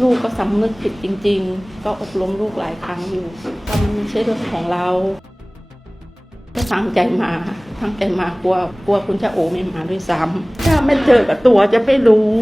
ลูกก็สำนึกผิดจริง ๆ ก็อบรมลูกหลายครั้งอยู่ก็มันไม่ใช่เรื่องของเรา ก็ตั้งใจมาตั้งใจมากลัวกลัวคุณจะโอไม่มาด้วยซ้ำถ้าไม่เจอกับตัวจะไม่รู้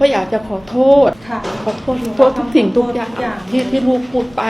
ก็อยากจะขอโทษค่ะขอโทษโทษทุกสิ่งทุกอย่างที่ที่ลูกพูดไป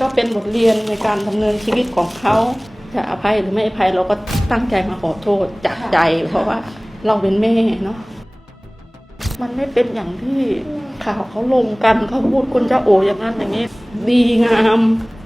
ก็เป็นบทเรียนในการดำเนินชีวิตของเขาจะอภัยหรือไม่อภัยเราก็ตั้งใจมาขอโทษจากใจ เพราะว่าเราเป็นแม่เนาะ มันไม่เป็นอย่างที่ข่าวเขาลงกันเขาพูดคุณเจ้าโออย่างนั้นอย่างนี้ ดีงาม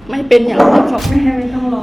ไม่เป็นอย่างที่เขาไม่ให้ไม่ต้องรอ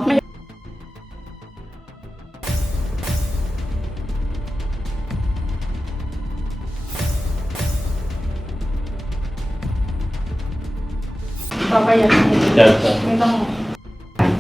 ต่อไปอย่างนี้จะจะไม่ต้อง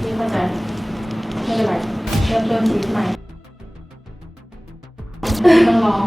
ที่เข้าใจไม่เป็นไรเริ่มต้นชีวิตใหม่ไม่ต้องร้อง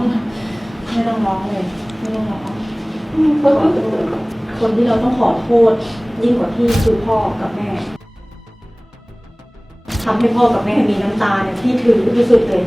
ไม่ต้องร้องเลย คนที่เราต้องขอโทษยิ่งกว่าที่คือพ่อกับแม่ทำให้พ่อกับแม่มีน้ำตาเนี่ยที่ถือที่สุดเลย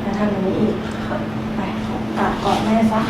แต่ทำอย่างนี้อีกไปขอกราบกอดแม่ซะ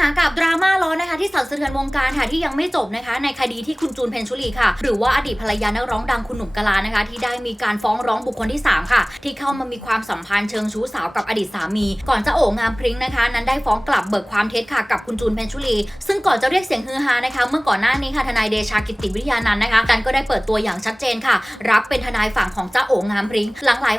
หากราบดราม่าร้อนนะคะที่สั่นสะเทือนวงการค่ะที่ยังไม่จบนะคะ ในคดีที่คุณจูนเพนชุลีค่ะ หรือว่าอดีตภรรยานักร้องดังคุณหนุ่มกะลานะคะ ที่ได้มีการฟ้องร้องบุคคลที่ 3 ค่ะ ที่เข้ามามีความสัมพันธ์เชิงชู้สาวกับอดีตสามี ก่อนจะโองามพริ้งนะคะ นั้นได้ฟ้องกลับเบิกความเท็จค่ะกับคุณจูนเพนชุลี ซึ่งก่อนจะเรียกเสียงฮือฮานะคะ เมื่อก่อนหน้านี้ค่ะทนายเดชากิติวิทยานันท์นะคะกันก็ได้เปิดตัวอย่างชัดเจนค่ะ รับเป็นทนายฝั่งของเจ้าโองามพริ้งหลังหลาย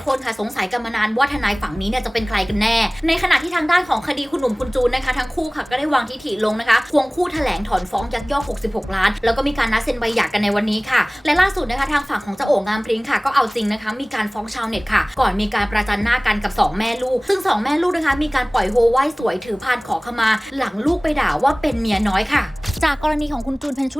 คนค่ะสงสัยกันมานานว่าทนายฝั่งนี้เนี่ยจะเป็นใครกันแน่ ในขณะที่ทางด้านของคดีคุณหนุ่มคุณจูนนะคะทั้งคู่ค่ะก็ได้วางทิฐิลงนะคะ ควงคู่แถลงถอนฟ้องยักยอก 66 ล้าน แล้วก็มีการนัดเซ็นใบหย่ากันในวันนี้ค่ะ และล่าสุดนะคะทางฝั่งของเจ้าโองามพริ้งค่ะ ก็เอาจริงนะคะ มีการฟ้องชาวเน็ตค่ะ ก่อนมีการประจันหน้ากันกับ 2 แม่ลูก ซึ่ง 2 แม่ลูกนะคะ มีการปล่อยโฮไหว้สวยถือพานขอขมา หลังลูกไปด่าว่าเป็นเมียน้อยค่ะจากกรณีของคุณจูนเพนชุ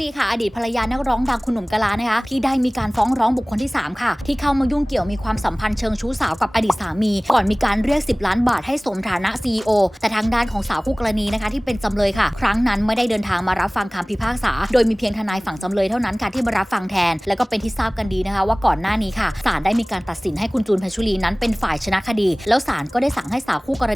ลีค่ะ อดีตภรรยานักร้องดังคุณหนุ่มกะลานะคะที่ได้มีการฟ้องร้องบุคคลที่ 3 ค่ะ ที่เข้ามายุ่งเกี่ยวมีความสัมพันธ์เชิงชู้สาวกับอดีตสามี ก่อนมีการเรียก 10 ล้านบาทให้สมฐานะ CEO แต่ทางด้านของสาวคู่กรณีนะคะ ที่เป็นจำเลยค่ะ ครั้งนั้นไม่ได้เดินทางมารับฟังคำพิพากษา โดยมีเพียงทนายฝั่งจำเลยเท่านั้นค่ะที่มารับฟังแทน และก็เป็นที่ทราบกันดีนะคะ ว่าก่อนหน้านี้ค่ะศาลได้มีการตัดสินให้คุณจูนเพนชุลีนั้นเป็นฝ่ายชนะคดี แล้วศาลก็ได้สั่งให้สาวคู่กร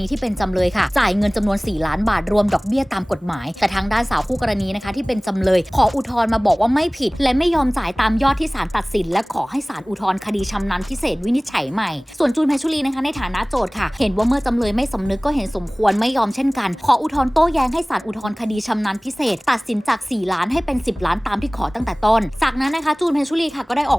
ณีที่เป็นจำเลยค่ะ จ่ายเงินจำนวน 4 ล้านบาทรวมดอกเบี้ยตามกฎหมาย แต่ทางด้านสาวคู่กรณีนะคะที่เป็นจำเลย ขออุทธรณ์มาบอกว่าไม่ผิด และไม่ยอมจ่ายตามยอดที่ศาลตัดสิน และขอให้ศาลอุทธรณ์คดีชำนาญพิเศษวินิจฉัยใหม่ ส่วนจูนเพชรชุลีนะคะในฐานะโจทย์ค่ะ เห็นว่าเมื่อจำเลยไม่สำนึกก็เห็นสมควรไม่ยอมเช่นกัน ขออุทธรณ์โต้แย้งให้ศาลอุทธรณ์คดีชำนาญพิเศษ ตัดสินจาก 4 ล้านให้เป็น 10 ล้านตามที่ขอตั้งแต่ต้น จากนั้นนะคะจูนเพชรชุลีค่ะก็ได้ออ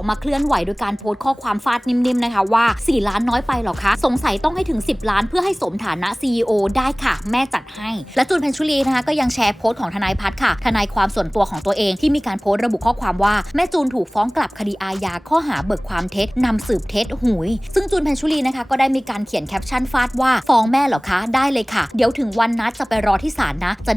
กมาเคลื่อนไหวโดยการโพสต์ข้อความฟาดนิ่มๆนะคะว่า 4 ล้านน้อยไปหรอคะ สงสัยต้องให้ถึง 10 ล้านเพื่อให้สมฐานะ CEO ได้ค่ะ แม่จัดให้ และจูนเพนชุลีนะคะก็ยังแชร์โพสต์ของทนายพัฒน์ค่ะ ทนายความส่วนตัวของตัวเองที่มีการโพสต์ระบุข้อความว่าแม่จูนถูกฟ้องกลับคดีอาญาข้อหาเบิกความเท็จนำสืบเท็จหุย ซึ่งจูนเพนชุลีนะคะก็ได้มีการเขียนแคปชั่นฟาดว่าฟ้องแม่หรอคะได้เลยค่ะ เดี๋ยวถึงวันนัดจะไปรอที่ศาลนะ จะ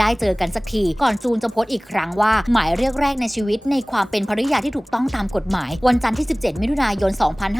ได้เจอกันสักที ก่อนจูนจะโพสต์อีกครั้งว่า หมายเรียกแรกในชีวิตในความเป็นภริยาที่ถูกต้องตามกฎหมาย วันจันทร์ที่ 17 มิถุนายน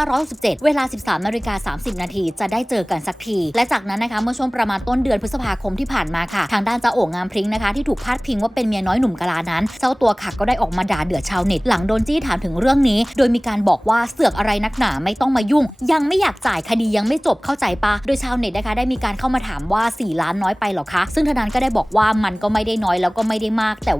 2567 เวลา 13นาฬิกา30 นาทีจะได้เจอกันสักที และจากนั้นนะคะเมื่อช่วงประมาณต้นเดือนพฤษภาคมที่ผ่านมาค่ะ ทางด้านเจ้าโอ่งงามพริ้งนะคะที่ถูกพาดพิงว่าเป็นเมียน้อยหนุ่มกะลานั้นเจ้าตัวค่ะก็ได้ออกมาด่าเดือดชาวเน็ตหลังโดนจี้ถามถึงเรื่องนี้ โดยมีการบอกว่าเสือกอะไรนักหนาไม่ต้องมายุ่ง ยังไม่อยากจ่ายคดียังไม่จบเข้าใจปะโดยชาวเน็ตนะคะได้มีการเข้ามาถามว่า 4 ล้านน้อยไปหรอคะ ซึ่งทนั้นก็ได้บอกว่ามันก็ไม่ได้น้อยแล้วก็ไม่ได้มาก แต่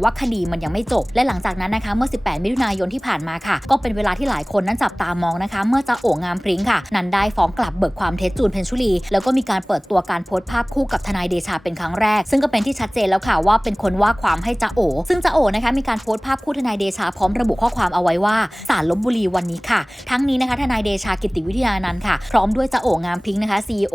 ว่าคดีมันยังไม่จบ และหลังจากนั้นนะคะ เมื่อ 18 มิถุนายนที่ผ่านมาค่ะ ก็เป็นเวลาที่หลายคนนั้นจับตามองนะคะ เมื่อจะโอ่งามพริ้งค่ะ นั้นได้ฟ้องกลับเบิกความเท็จจูนเพนชุลี แล้วก็มีการเปิดตัวการโพสต์ภาพคู่กับทนายเดชาเป็นครั้งแรก ซึ่งก็เป็นที่ชัดเจนแล้วค่ะว่าเป็นคนว่าความให้จ้าโอ ซึ่งจ้าโอนะคะมีการโพสต์ภาพคู่ทนายเดชาพร้อมระบุข้อความเอาไว้ว่าศาลลบบุรีวันนี้ค่ะ ทั้งนี้นะคะทนายเดชากิติวิทยานันท์ค่ะ พร้อมด้วยจ้าโองามพิงนะคะ CEO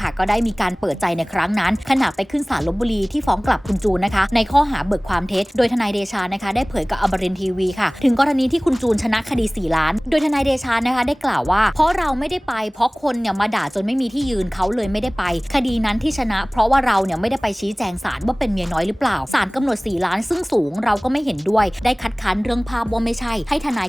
ค่ะ ก็ได้มีการเปิดใจในครั้งนั้น ขณะไปขึ้นศาลลบบุรีที่ฟ้องกลับคุณจูนนะคะ ในข้อหาเบิกความเท็จ โดยทนายเดชานะคะ ได้เผยกับอมรินทีวีค่ะ ถึงกรณีที่คุณจูนชนะคดี 4 ล้าน โดยทนายเดชานะคะ ได้กล่าวว่า เพราะเราไม่ได้ไป เพราะคนเนี่ยมาด่าจนไม่มีที่ยืนเขาเลยไม่ได้ไป คดีนั้นที่ชนะ เพราะว่าเราเนี่ยไม่ได้ไปชี้แจงศาลว่าเป็นเมียน้อยหรือเปล่าศาลกำหนด 4 ล้านซึ่งงสูงเราก็ไม่เห็นด้วย ได้คัดค้านเรื่องภาพว่าไม่ใช่ ให้ทนาย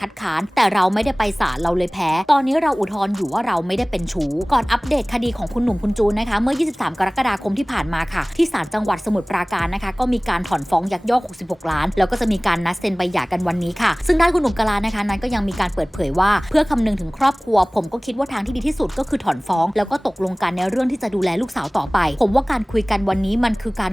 คัดค้าน แต่เราไม่ได้ไปศาลเราเลยแพ้ ตอนนี้เราอุทธรณ์อยู่ว่าเราไม่ได้เป็นชู้ก่อนอัปเดตคดีของคุณหนุ่มคุณจูนนะคะ เมื่อ 23 กรกฎาคมที่ผ่านมาค่ะ ที่ศาลจังหวัดสมุทรปราการนะคะ ก็มีการถอนฟ้องยักยอก 66 ล้าน แล้วก็จะมีการนัดเซ็นใบหย่ากันวันนี้ค่ะ ซึ่งด้านคุณหนุ่มกลานะคะ นั้นก็ยังมีการเปิดเผยว่า เพื่อคำนึงถึงครอบครัว ผมก็คิดว่าทางที่ดีที่สุดก็คือถอนฟ้อง แล้วก็ตกลงกันในเรื่องที่จะดูแลลูกสาวต่อไป ผมว่าการคุยกันวันนี้มันคือการ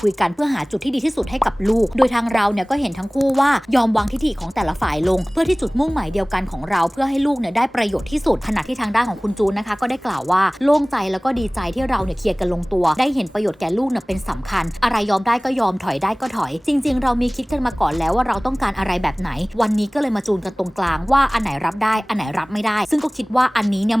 คุยกันเพื่อหาจุดที่ดีที่สุดให้กับลูก โดยทางเราเนี่ยก็เห็นทั้งคู่ว่ายอมวางทิฐิของแต่ละฝ่ายลง เพื่อที่จุดมุ่งหมายเดียวกันของเรา เพื่อให้ลูกเนี่ยได้ประโยชน์ที่สุดขณะที่ทางด้านของคุณจูนนะคะ ก็ได้กล่าวว่าโล่งใจแล้วก็ดีใจที่เราเนี่ยเคลียร์กันลงตัว ได้เห็นประโยชน์แก่ลูกเนี่ยเป็นสำคัญ อะไรยอมได้ก็ยอมถอยได้ก็ถอย จริง ๆ เรามีคิดกันมาก่อนแล้วว่าเราต้องการอะไรแบบไหน วันนี้ก็เลยมาจูนกันตรงกลางว่าอันไหนรับได้อันไหนรับไม่ได้ ซึ่งก็คิดว่าอันนี้เนี่ย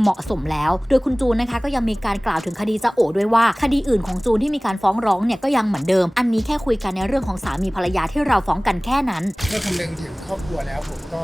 เหมาะสมแล้ว โดยคุณจูนนะคะก็ยังมีการกล่าวถึงคดีจะโอด้วยว่า คดีอื่นของจูนที่มีการฟ้องร้องเนี่ยก็ยังเหมือนเดิม อันนี้แค่คุยกันในเรื่องของสามีภรรยาที่เราฟ้องกันแค่นั้นเมื่อคำนึงถึงครอบครัวแล้วผมก็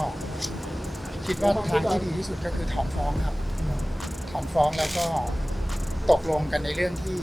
คิดว่าทางที่ดีที่สุดก็คือถอนฟ้องครับถอนฟ้องแล้วก็ตกลงกันในเรื่องที่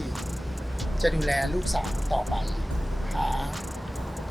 จะดูแลลูกสาวต่อไปา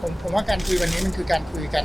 ผมผมว่าการคุยวันนี้มันคือการคุยกัน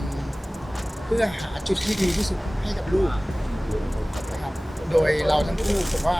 เพื่อหาจุดที่ดีที่สุดให้กับลูกนะครับโดยเราทั้งคู่ผมว่า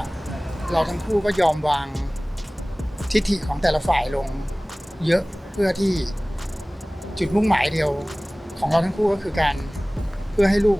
เราทั้งคู่ก็ยอมวางทิฐิของแต่ละฝ่ายลงเยอะเพื่อที่จุดมุ่งหมายเดียวของเราทั้งคู่ก็คือการเพื่อให้ลูก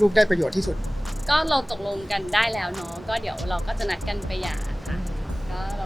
ลูกได้ประโยชน์ที่สุด ก็เราตกลงกันได้แล้วเนาะก็เดี๋ยวเราก็จะนัดกันไปหย่าค่ะก็เราก็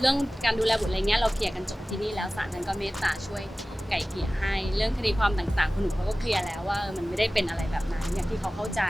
เรื่องการดูแลบุตรอะไรเงี้ยเราเคลียร์กันจบที่นี่แล้วศาลท่านก็เมตตาช่วยไก่เกลี่ยให้ เรื่องคดีความต่างๆคุณหนุ่มเขาก็เคลียร์แล้วว่ามันไม่ได้เป็นอะไรแบบนั้นอย่างที่เขาเข้าใจ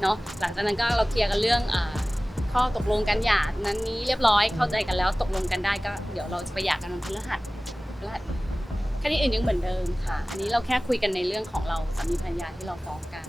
เนาะหลังจากนั้นก็เราเคลียร์กันเรื่องข้อตกลงกันหย่านั้นนี้เรียบร้อยเข้าใจกันแล้วตกลงกันได้ก็เดี๋ยวเราจะไปหย่ากันวันพฤหัสพฤหัสคดีอื่นยังเหมือนเดิมค่ะ อันนี้เราแค่คุยกันในเรื่องของเราสามีภรรยาที่เราฟ้องกัน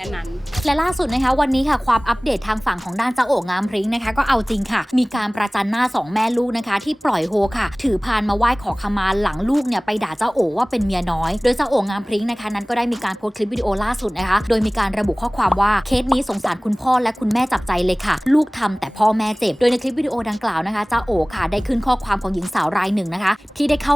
ค่นั้น และล่าสุดนะคะ วันนี้ค่ะความอัปเดตทางฝั่งของด้านเจ้าโองามพริ้งนะคะ ก็เอาจริงค่ะ มีการประจันหน้าสองแม่ลูกนะคะ ที่ปล่อยโฮค่ะ ถือพานมาไหว้ขอขมาหลังลูกเนี่ยไปด่าเจ้าโอว่าเป็นเมียน้อย โดยเจ้าโองามพริ้งนะคะ นั้นก็ได้มีการโพสต์คลิปวิดีโอล่าสุดนะคะ โดยมีการระบุข้อความว่าเคสนี้สงสารคุณพ่อและคุณแม่จับใจเลยค่ะ ลูกทำแต่พ่อแม่เจ็บ โดยในคลิปวิดีโอดังกล่าวนะคะเจ้าโอค่ะได้ขึ้นข้อความของหญิงสาวรายหนึ่งนะคะ ที่ได้เข้า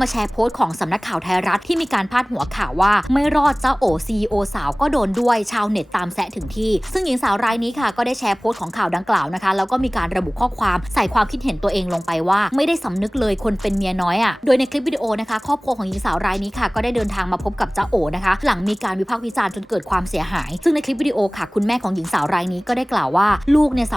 มาแชร์โพสต์ของสำนักข่าวไทยรัฐที่มีการพาดหัวข่าวว่า ไม่รอดเจ้าโอซีโอสาวก็โดนด้วยชาวเน็ตตามแซะถึงที่ ซึ่งหญิงสาวรายนี้ค่ะก็ได้แชร์โพสต์ของข่าวดังกล่าวนะคะ แล้วก็มีการระบุข้อความใส่ความคิดเห็นตัวเองลงไปว่า ไม่ได้สำนึกเลยคนเป็นเมียน้อยอะโดยในคลิปวิดีโอนะคะครอบครัวของหญิงสาวรายนี้ค่ะก็ได้เดินทางมาพบกับเจ้าโอนะคะ หลังมีการวิพากษ์วิจารณ์จนเกิดความเสียหาย ซึ่งในคลิปวิดีโอค่ะ คุณแม่ของหญิงสาวรายนี้ก็ได้กล่าวว่าลูกเนี่ยส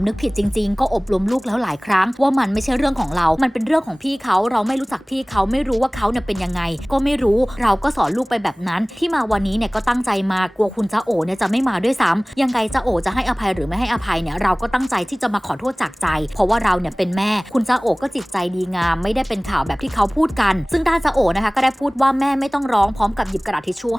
ำนึกผิดจริง ๆ ก็อบรมลูกแล้วหลายครั้ง ว่ามันไม่ใช่เรื่องของเรา มันเป็นเรื่องของพี่เขาเราไม่รู้จักพี่เขาไม่รู้ว่าเขาเนี่ยเป็นยังไง ก็ไม่รู้เราก็สอนลูกไปแบบนั้น ที่มาวันนี้เนี่ยก็ตั้งใจมากลัวคุณจ้าโอเนี่ยจะไม่มาด้วยซ้ำยังไงเจ้าโอจะให้อภัยหรือไม่ให้อภัยเนี่ยเราก็ตั้งใจที่จะมาขอโทษจากใจ เพราะว่าเราเนี่ยเป็นแม่ คุณเจ้าโอก็จิตใจดีงาม ไม่ได้เป็นข่าวแบบที่เขาพูดกัน ซึ่งด้านเจ้าโอนะคะก็ได้พูดว่าแม่ไม่ต้องร้องพร้อมกับหยิบกระดาษทิชชู่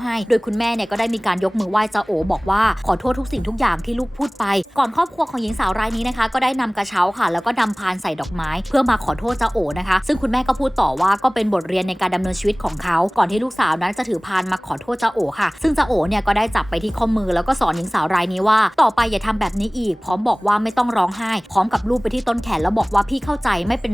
ให้ โดยคุณแม่เนี่ยก็ได้มีการยกมือไหว้เจ้าโอ บอกว่าขอโทษทุกสิ่งทุกอย่างที่ลูกพูดไป ก่อนครอบครัวของหญิงสาวรายนี้นะคะ ก็ได้นำกระเช้าค่ะ แล้วก็นำพานใส่ดอกไม้ เพื่อมาขอโทษเจ้าโอนะคะ ซึ่งคุณแม่ก็พูดต่อว่าก็เป็นบทเรียนในการดำเนินชีวิตของเขา ก่อนที่ลูกสาวนั้นจะถือพานมาขอโทษจ้าโอค่ะ ซึ่งจ้าโอเนี่ยก็ได้จับไปที่ข้อมือแล้วก็สอนหญิงสาวรายนี้ว่า ต่อไปอย่าทำแบบนี้อีก พร้อมบอกว่าไม่ต้องร้องไห้ พร้อมกับลูกไปที่ต้นแขนแล้วบอกว่าพี่เข้าใจไม่เป็น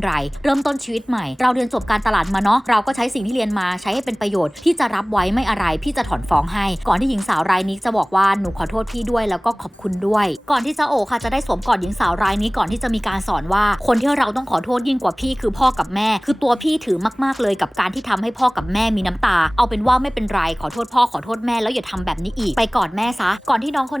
ไร เริ่มต้นชีวิตใหม่ เราเรียนจบการตลาดมาเนาะเราก็ใช้สิ่งที่เรียนมาใช้ให้เป็นประโยชน์พี่จะรับไว้ไม่อะไร พี่จะถอนฟ้องให้ ก่อนที่หญิงสาวรายนี้จะบอกว่าหนูขอโทษพี่ด้วยแล้วก็ขอบคุณด้วย ก่อนที่เจ้าโอค่ะจะได้สวมกอดหญิงสาวรายนี้ก่อนที่จะมีการสอนว่า คนที่เราต้องขอโทษยิ่งกว่าพี่คือพ่อกับแม่ คือตัวพี่ถือมาก ๆ เลยกับการที่ทำให้พ่อกับแม่มีน้ำตา เอาเป็นว่าไม่เป็นไรขอโทษพ่อขอโทษแม่แล้วอย่าทำแบบนี้อีกไปกอดแม่ซะก่อนที่น้องคน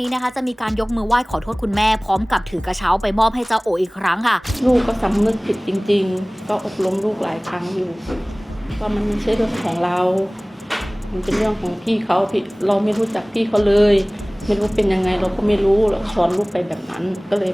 นี้นะคะ จะมีการยกมือไหว้ขอโทษคุณแม่พร้อมกับถือกระเช้าไปมอบให้เจ้าโออีกครั้งค่ะ ลูกก็สำนึกผิดจริง ๆ ก็อบรมลูกหลายครั้งอยู่ว่ามันไม่ใช่เรื่องของเรา มันเป็นเรื่องของพี่เขาพี่เราไม่รู้จักพี่เขาเลย ไม่รู้เป็นยังไงเราก็ไม่รู้เราสอนลูกไปแบบนั้น ก็เลย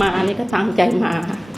มาอันนี้ก็ตั้งใจมา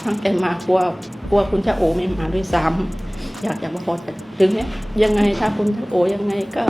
ตั้งใจมากลัวกลัวคุณเจ้าโอไม่มาด้วยซ้ำอยากอยากมาขอแต่ถึงเนี้ยยังไงถ้าคุณเจ้าโอยังไงก็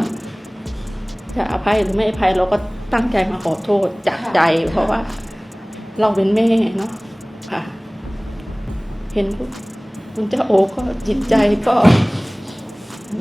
จะอภัยหรือไม่อภัยเราก็ ตั้งใจมาขอโทษจากใจ เพราะว่า เราเป็นแม่เนาะค่ะ เห็นคุณคุณเจ้าโอก็จิตใจก็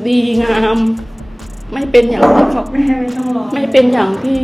ดีงาม ไม่เป็นอย่างที่เขาแม่ไม่ต้องร้องไม่เป็นอย่างที่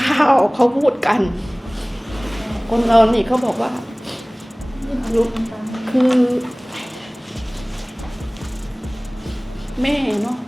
ข้าวเขาพูดกัน คนเรานี่เขาบอกว่าคือแม่เนาะ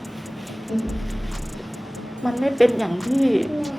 มันไม่เป็นอย่างที่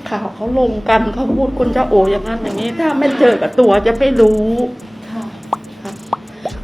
ข่าวเขาลงกันเขาพูดคุณเจ้าโออย่างนั้นอย่างนี้ ถ้าไม่เจอกับตัวจะไม่รู้ค่ะค่ะ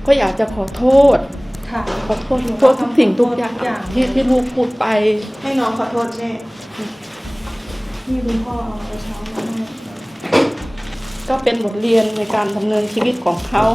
ก็อยากจะขอโทษค่ะขอโทษขอโทษทุกสิ่งทุกอย่างทุกอย่างที่ที่ลูกพูดไป ให้น้องขอโทษแม่นี่คุณพ่อเอาไปเช้ามาให้ก็เป็นบทเรียนในการดำเนินชีวิตของเขา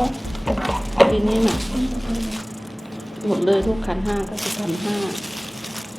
ทีนี้น่ะหมดเลยทุกขันห้าก็คือขันห้า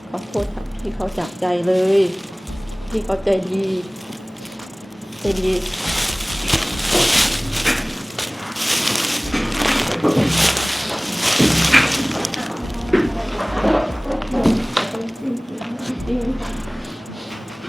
ขอโทษครับที่เขาจากใจเลยที่เขาใจดีใจดี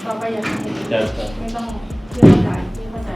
ต่อไปอย่าทำอีกจะไม่ต้องพี่เข้าใจพี่เข้าใจ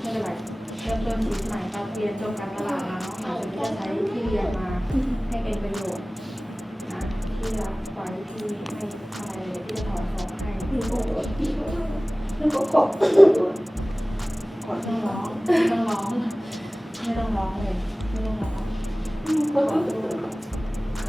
ไม่เป็นไรเริ่มต้นชีวิตใหม่ครับเรียนจบการตลาดมาเนาะเราจะใช้ที่เรียนมาให้เป็นประโยชน์ ที่รับไว้ที่ให้อะไรเลยที่จะถอนฟ้องให้พี่โกรธพี่โกรธพี่โกรธขอต้องร้องไม่ต้องร้องไม่ต้องร้องเลยไม่ต้องร้อง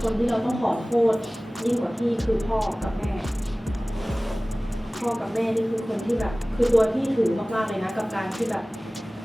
คนที่เราต้องขอโทษยิ่งกว่าที่คือพ่อกับแม่ พ่อกับแม่นี่คือคนที่แบบ คือตัวที่ถือมากๆเลยนะ กับการที่แบบ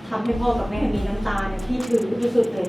ทำให้พ่อกับแม่มีน้ำตาเนี่ยที่ถือที่สุดเลย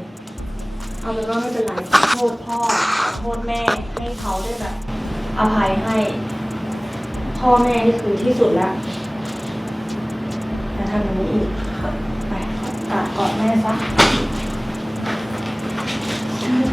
เอาเป็นว่าไม่เป็นไรขอโทษพ่อขอโทษแม่ให้เขาได้แบบอภัยให้ พ่อแม่นี่คือที่สุดแล้วอย่าทำอย่างนี้อีกไปกราบกอดแม่ซะ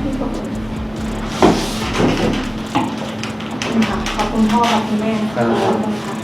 พี่ขอบคุณค่ะขอบคุณพ่อขอบคุณแม่นะคะขอบคุณค่ะ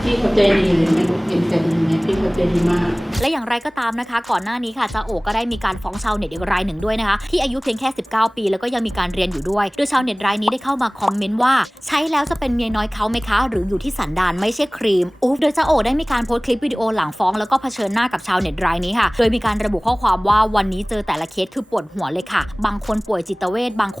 พี่เขาใจดีเลยไม่รู้กินใจดีไหมพี่เขาใจดีมาก และอย่างไรก็ตามนะคะ ก่อนหน้านี้ค่ะจาโอก็ได้มีการฟ้องชาวเน็ตอีกรายหนึ่งด้วยนะคะที่อายุเพียงแค่ 19 ปี แล้วก็ยังมีการเรียนอยู่ด้วย โดยชาวเน็ตรายนี้ได้เข้ามาคอมเมนต์ว่า ใช้แล้วจะเป็นเมียน้อยเขาไหมคะ หรืออยู่ที่สันดานไม่ใช่ครีมอุ๊บโดยจาโอได้มีการโพสต์คลิปวิดีโอหลังฟ้องแล้วก็เผชิญหน้ากับชาวเน็ตรายนี้ค่ะ โดยมีการระบุข้อความว่าวันนี้เจอแต่ละเคสคือปวดหัวเลยค่ะ บางคนป่วยจิตเวชบางค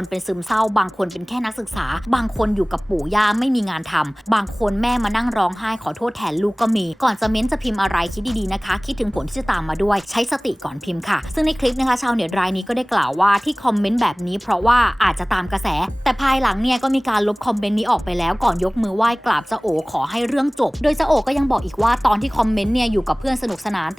นเป็นซึมเศร้า บางคนเป็นแค่นักศึกษา บางคนอยู่กับปู่ย่าไม่มีงานทำบางคนแม่มานั่งร้องไห้ขอโทษแทนลูกก็มี ก่อนจะเม้นจะพิมพ์อะไรคิดดีๆนะคะ คิดถึงผลที่จะตามมาด้วยใช้สติก่อนพิมพ์ค่ะ ซึ่งในคลิปนะคะชาวเน็ตรายนี้ก็ได้กล่าวว่าที่คอมเมนต์แบบนี้เพราะว่าอาจจะตามกระแส แต่ภายหลังเนี่ยก็มีการลบคอมเมนต์นี้ออกไปแล้วก่อนยกมือไหว้กราบจะโอขอให้เรื่องจบ โดยจะโอก็ยังบอกอีกว่าตอนที่คอมเมนต์เนี่ยอยู่กับเพื่อนสนุกสนาน แ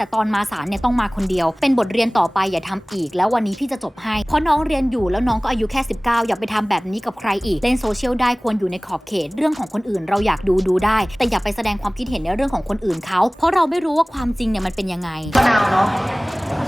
ต่ตอนมาศาลเนี่ยต้องมาคนเดียว เป็นบทเรียนต่อไปอย่าทำอีก แล้ววันนี้พี่จะจบให้เพราะน้องเรียนอยู่แล้วน้องก็อายุแค่ 19 อย่าไปทำแบบนี้กับใครอีกเล่นโซเชียลได้ควรอยู่ในขอบเขตเรื่องของคนอื่น เราอยากดูดูได้ แต่อย่าไปแสดงความคิดเห็นในเรื่องของคนอื่นเขาเพราะเราไม่รู้ว่าความจริงเนี่ยมันเป็นยังไงมะนาวเนาะ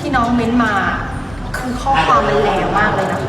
ที่น้องเม้นมา คือข้อความมันแรงมากเลยนะ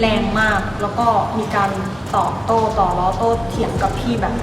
แรงมากแล้วก็มีการตอบโต้ต่อล้อโต้เถียงกับพี่แบบ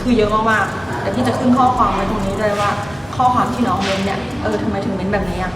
คือเยอะมากๆแต่พี่จะขึ้นข้อความไว้ตรงนี้เลยว่า ข้อความที่น้องเม้นเนี่ยเออทำไมถึงเม้นแบบนี้อะ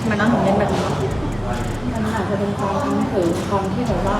ทำไมน้องถึงเม้นแบบนี้มันอาจจะเป็นความทั้งเผยความที่แบบว่า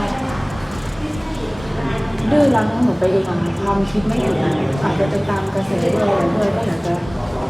ดื้อรั้นของหนูไปเองอะความคิดไม่อยู่นะอาจจะไปตามกระแสด้วยอะไรด้วยก็อยากจะ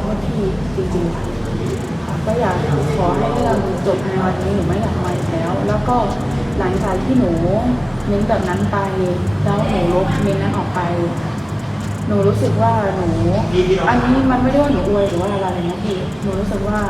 ไม่ที่จริงๆค่ะก็อยากขอให้เรื่องจบในวันนี้หนูไม่อยากมาอีกแล้ว แล้วก็หลังจากที่หนูเม้นแบบนั้นไปแล้วหนูลบเม้นนั้นออกไป หนูรู้สึกว่าหนู อันนี้มันไม่ได้ว่าหนูอวยหรือว่าอะไรนะพี่หนูรู้สึกว่า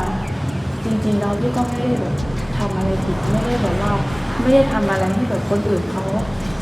จริงๆเราพี่ก็ไม่ได้แบบทำอะไรผิดไม่ได้แบบว่า ไม่ได้ทำอะไรให้แบบคนอื่นเขา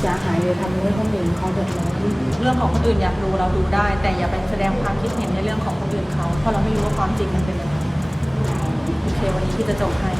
สียหายหรือทำให้คนอื่นเขาเดือดร้อนเรื่องของคนอื่นอยากดูเราดูได้ แต่อย่าไปแสดงความคิดเห็นในเรื่องของคนอื่นเขาเพราะเราไม่รู้ว่าความจริงมันเป็นยังไงโอเควันนี้พี่จะจบให้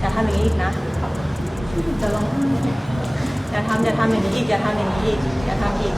อย่าทำอย่างนี้อีกนะจะลองอย่าทำอย่าทำอย่างนี้อีกอย่าทำอย่างนี้อีกอย่าทำอีก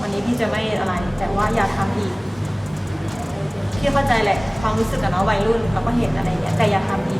วันนี้พี่จะไม่อะไร แต่ว่าอย่าทำอีกพี่เข้าใจแหละความรู้สึกกับน้องวัยรุ่นเราก็เห็นอะไรอย่างเงี้ยแต่อย่าทำอีก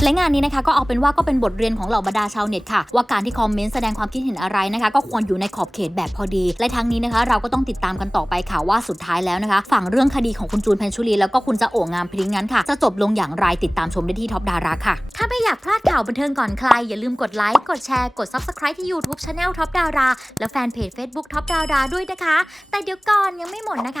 และงานนี้นะคะก็เอาเป็นว่าก็เป็นบทเรียนของเหล่าบรรดาชาวเน็ตค่ะ ว่าการที่คอมเมนต์แสดงความคิดเห็นอะไรนะคะ ก็ควรอยู่ในขอบเขตแบบพอดี และทั้งนี้นะคะ เราก็ต้องติดตามกันต่อไปค่ะว่าสุดท้ายแล้วนะคะ ฝั่งเรื่องคดีของคุณจูนเพนชุลีแล้วก็คุณจะโองามพริ้งนั้นค่ะ จะจบลงอย่างไรติดตามชมได้ที่ท็อปดาราค่ะ ถ้าไม่อยากพลาดข่าวบันเทิงก่อนใครอย่าลืมกดไลค์กดแชร์กด subscribe ที่ YouTube Channel ท็อปดาราและแฟนเพจ Facebook ท็อปดาราด้วยนะคะ แต่เดี๋ยวก่อนยังไม่หมดนะค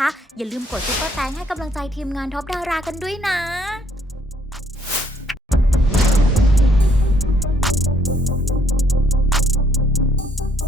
ะ อย่าลืมกดซุปเปอร์แตงให้กำลังใจทีมงานท็อปดารากันด้วยนะ